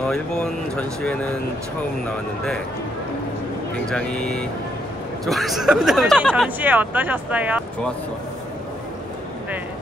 어, 일본 전시회는 처음 나왔는데 굉장히 좋았습니다. 전시회 어떠셨어요? 좋았어. 네.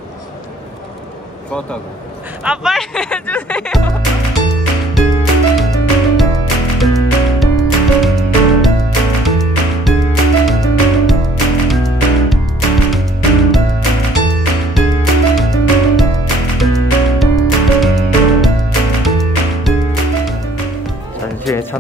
좋았다고. 아 빨리 해주세요.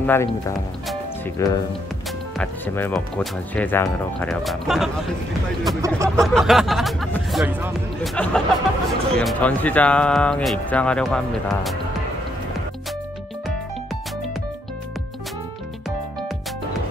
첫날입니다. 지금 아침을 먹고 전시회장으로 가려고 합니다. 지금 전시장에 입장하려고 합니다.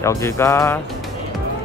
여기가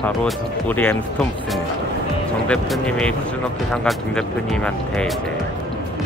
바로 우리 엠스톤 부스입니다. 정 대표님이 쿠즈노키 상가 김 대표님한테 이제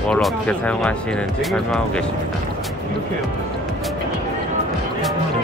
뭘 어떻게 사용하시는지 설명하고 계십니다.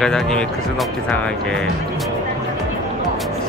김 과장님이 쿠즈노키 상에게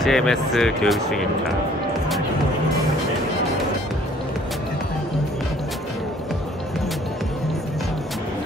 CMS 교육 중입니다.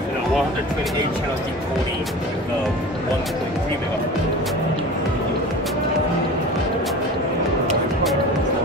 and a 128 channel decoding of 1.3 megapixel.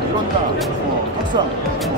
이런 다 어, 탁상, 어,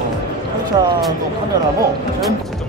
한차도 카메라고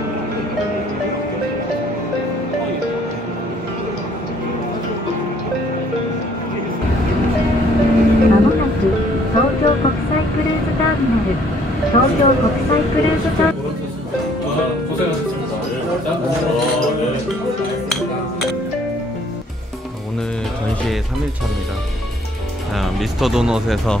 오늘 전시회 3일차입니다. 자, 미스터 도넛에서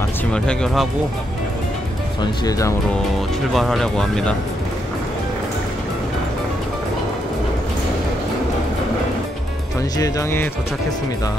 아침을 해결하고 전시회장으로 출발하려고 합니다. 전시회장에 도착했습니다.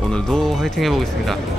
오늘도 화이팅 해보겠습니다.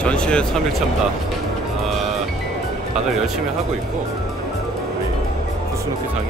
전시회 3일차입니다. 아, 다들 열심히 하고 있고 우리 구스노키상이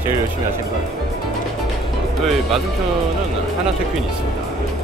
제일 열심히 하시는 것 같아요. 저희 맞은편은 하나테크인이 있습니다.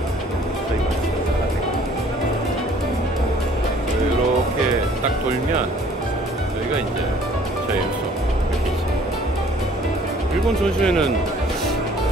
이렇게 딱 돌면 여기가 이제 엠소 이렇게 있습니다. 일본 전시회는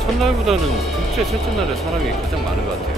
첫날보다는 둘째, 셋째 날에 사람이 가장 많은 것 같아요.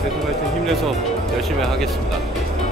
그래서 하여튼 힘내서 열심히 하겠습니다.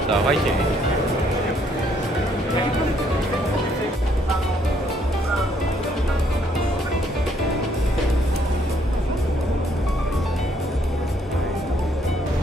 자, 화이팅!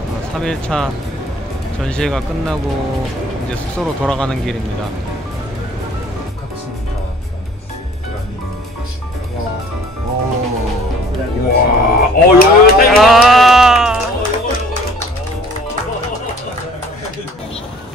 어, 3일차 전시회가 끝나고 이제 숙소로 돌아가는 길입니다.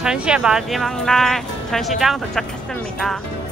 전시회 마지막 날 전시장 도착했습니다.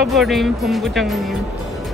지쳐버린 본부장님.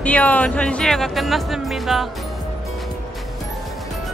드디어 전시회가 끝났습니다.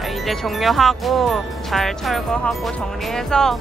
자, 이제 종료하고 잘 철거하고 정리해서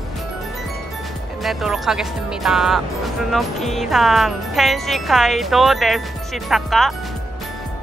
내도록 하겠습니다. 스노키상 펜시카이도 데시타카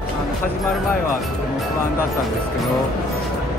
あの始まる前はとても不安だったんですけど、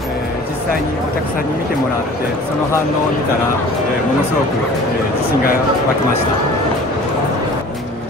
えー実 際にお客さんに見てもらってその反応を見たら、えーものすごく、えー自信が湧きました。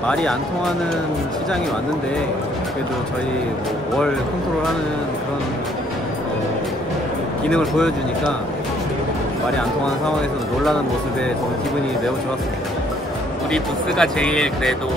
말이 안 통하는 시장이 왔는데 그래도 저희 뭐 월 컨트롤하는 그런 어, 기능을 보여주니까 말이 안 통하는 상황에서도 놀라는 모습에 저는 기분이 매우 좋았습니다. 우리 부스가 제일 그래도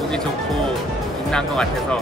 보기 좋고 빛난 것 같아서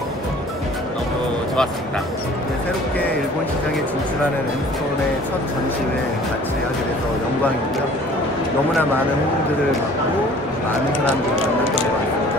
너무 좋았습니다. 네, 새롭게 일본 시장에 진출하는 엠스톤의 첫 전시회 같이 하게 돼서 영광이고요. 너무나 많은 호응들을 받고 많은 사람들을 만났던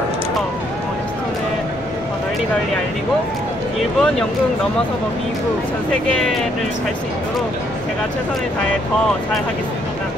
엠스톤을 더 널리 널리 알리고 일본, 영국 넘어서 뭐 미국, 전 세계를 갈 수 있도록 제가 최선을 다해 더 잘 하겠습니다.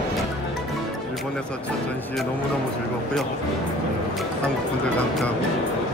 일본에서 첫 전시회 너무너무 즐겁고요. 음, 한국 분들과 함께하고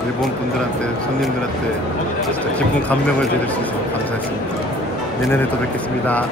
일본 분들한테 손님들한테 진짜 기쁜 감명을 드릴 수 있어서 감사했습니다. 내년에 또 뵙겠습니다.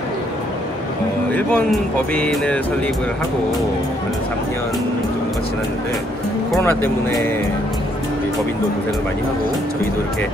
어, 일본 법인을 설립을 하고 한 3년 정도가 지났는데 코로나 때문에 우리 법인도 고생을 많이 하고 저희도 이렇게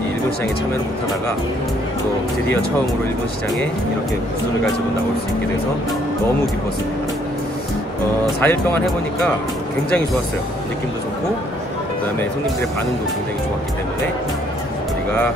이 일본 시장에 참여를 못하다가 또 드디어 처음으로 일본 시장에 이렇게 부스를 가지고 나올 수 있게 돼서 너무 기뻤습니다. 어, 4일 동안 해보니까 굉장히 좋았어요. 느낌도 좋고 그 다음에 손님들의 반응도 굉장히 좋았기 때문에 우리가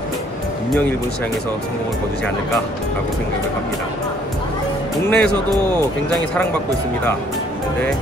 분명 일본 시장에서 성공을 거두지 않을까 라고 생각을 합니다. 국내에서도 굉장히 사랑받고 있습니다. 근데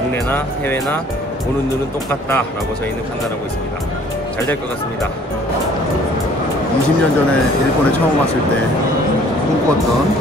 국내나 해외나 보는 눈은 똑같다 라고 저희는 판단하고 있습니다. 잘 될 것 같습니다. 20년 전에 일본에 처음 왔을 때 꿈꿨던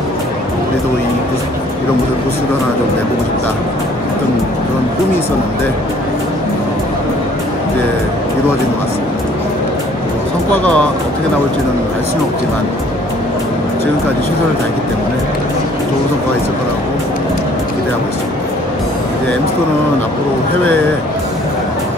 그래도 이 부스, 이런 부스를 하나 좀 내보고 싶다 했던 그런 꿈이 있었는데 어, 이제 이루어진 것 같습니다. 뭐 성과가 어떻게 나올지는 알 수는 없지만 지금까지 최선을 다했기 때문에 좋은 성과가 있을 거라고 기대하고 있습니다. 이제 엠스톤은 앞으로 해외에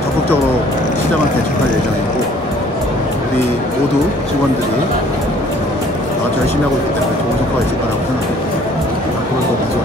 적극적으로 시장을 개척할 예정이고 우리 모두 직원들이 어, 아주 열심히 하고 있기 때문에 좋은 성과가 있을 거라고 생각합니다. 앞으로도 계속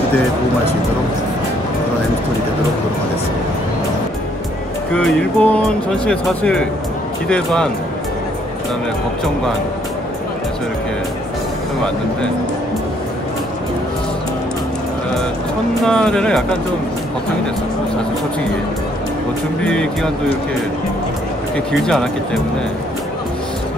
기대에 도움할 수 있도록 그런 엠스톤이 되도록 노력하겠습니다. 그 일본 전시회 사실 기대 반, 그 다음에 걱정 반 해서 이렇게 처음 왔는데 첫날에는 약간 좀 걱정이 됐었고 사실 솔직히 뭐 준비 기간도 이렇게 이렇게 길지 않았기 때문에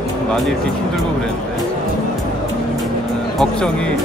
좀 많이 이렇게 힘들고 그랬는데 어, 걱정이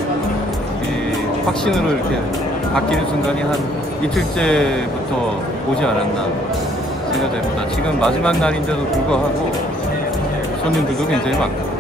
이 확신으로 이렇게 바뀌는 순간이 한 이틀째부터 오지 않았나 생각됩니다. 지금 마지막 날인데도 불구하고 손님들도 굉장히 많고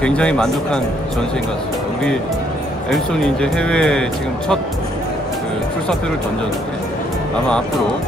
굉장히 만족한 전시인 것 같습니다. 우리 엠손이 이제 해외에 지금 첫그 출사표를 던졌는데 아마 앞으로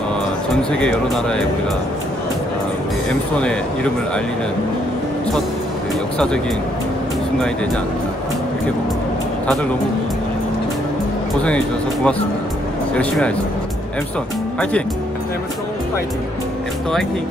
어, 전 세계 여러 나라에 우리가 어, 우리 엠손의 이름을 알리는 첫 그 역사적인 순간이 되지 않을까 이렇게 보고 다들 너무 고생해 주셔서 고맙습니다. 열심히 하겠습니다. 엠스톤 파이팅! 엠스톤 파이팅! 엠스톤 파이팅!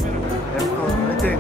엠스톤 화이팅!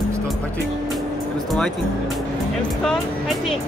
엠스톤 화이팅! 엠스톤 화이팅! 엠스톤 화이팅!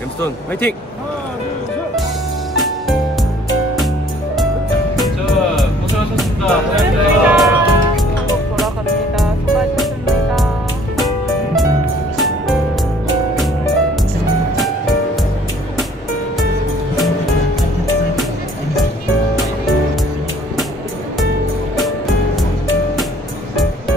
엠스톤 파이팅! 자, 고생하셨습니다.